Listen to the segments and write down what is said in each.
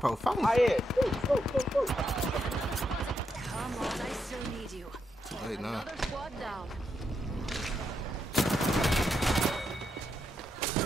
Bro, fucking yeah. Go, go, go, go. Come on, I still need you. too late now. Another squad down.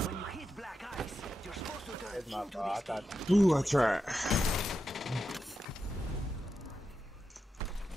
When you hit black ice, you're supposed to turn That's my into fault. I this thought thing. Ooh, I tried.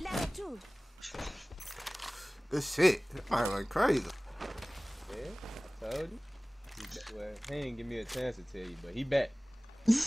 Level two. Good shit. I went crazy. Yeah, I told you. He ba- Well, he ain't give me a chance to tell you, but he back. Hey,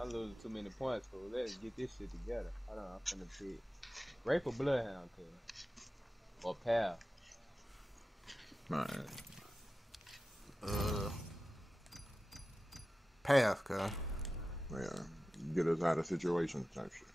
I'm losing too many points, fool. Let's get this shit together. I don't on, I'm finna pick. Wraith or Bloodhound, cuz. Or Pal. Man, Uh, path, cuz. yeah, get us out of situations type shit.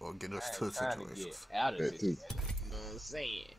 Or get us to ain't trying to situations. get out of That this. You know what I'm saying?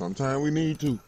Sometimes we need to.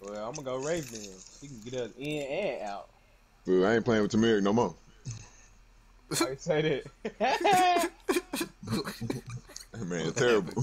Well, I'm gonna go Wraith then. She can get us in and out. But I ain't playing with Tamir no more. I say that. That man terrible.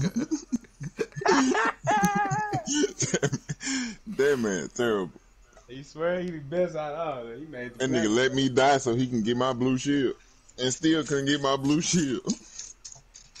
that man terrible. he swear he the best out of all. He made That nigga let me die so he can get my blue shield. And still couldn't get my blue shield.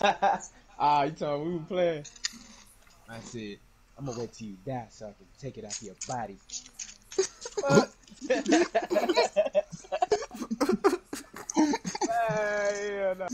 ah, you me we were playing. I said, I'm gonna wait till you die so I can take it out of your body. Yeah, no.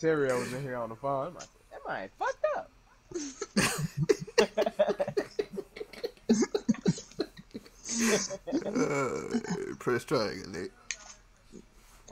Terry was in here on the phone. I'm like, that man fucked up. Uh, press triangle, Nick.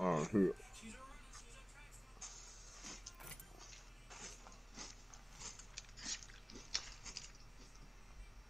Oh, shit.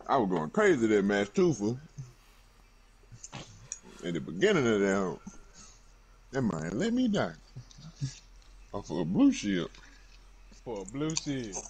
I was going crazy that match too, fool. At the beginning of that, that man let me die. Of a blue shield. For a blue shield.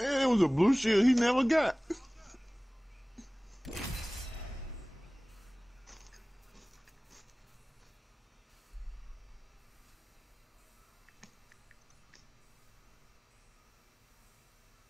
And it was a blue shield he never got.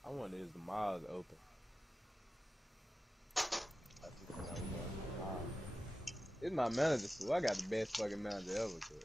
I wonder is the miles open. I just think I was going to the miles. It's my manager, so I got the best fucking manager ever. Cause.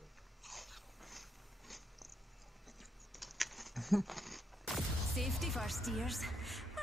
Safety first, dears.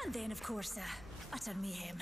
And then, of course, uh, utter mayhem.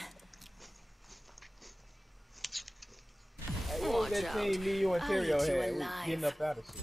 Hey, what was Watch that out. team me, you, and I'll Terrio had? Alive. getting up out of shit.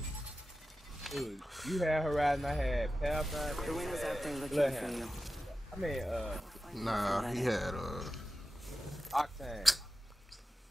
It was, you had Horizon, I had Pathfinder. The windows out there looking Bloodhound. for you. I mean, uh, Nah, he had, uh, Octane.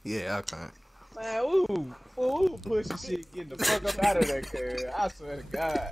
yeah, I can't. Man, ooh, fool, ooh, pushing shit, getting the fuck up out of there, car. I swear to God.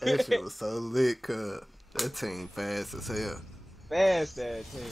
That shit was so lit, cuz. That team fast as hell. Fast that team.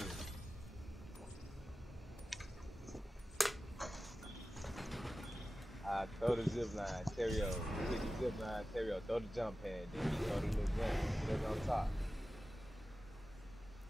I throw the zip line, Terrio. Hit the zip line, Terrio. Throw the jump pad. Then he throw the little jump. That's on top.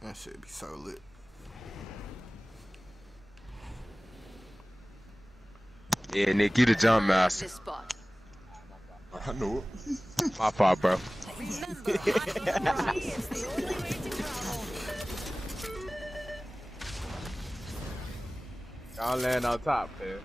That shit be so lit. Yeah, Nick, you the jump master. This spot. I know it. My fault, bro. Remember, high is the only way to travel. Y'all land on top, man.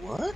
What?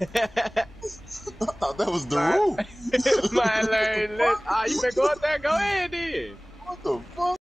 I thought that was the My- rule. My let ah, you been go up there, go ahead then. What the fuck?